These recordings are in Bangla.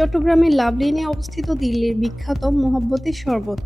চট্টগ্রামের লাভলিনে অবস্থিত দিল্লির বিখ্যাত মোহব্বতী শরবত।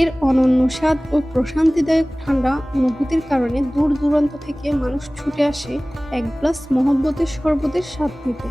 এর অনন্য স্বাদ ও প্রশান্তিদায়ক ঠান্ডা অনুভূতির কারণে দূর দূরান্ত থেকে মানুষ ছুটে আসে এক গ্লাস মোহব্বতের শরবতের স্বাদ নিতে।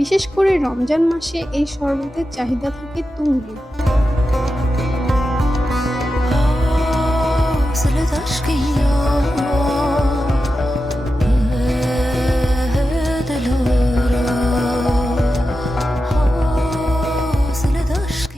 বিশেষ করে রমজান মাসে এই শরবতের চাহিদা থাকে তুঙ্গে। Sıra aşkıyla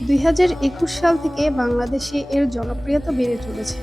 দুই সাল থেকে বাংলাদেশে এর জনপ্রিয়তা বেড়ে চলেছে,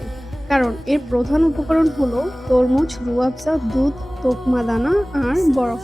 কারণ এর প্রধান উপকরণ হলো তরমুজ, রুয়াবজা, দুধ, তোকমা দানা আর বরফ,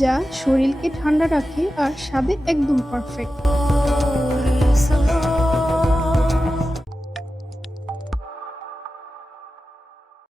যা শরীরকে ঠান্ডা রাখে আর স্বাদে একদম পারফেক্ট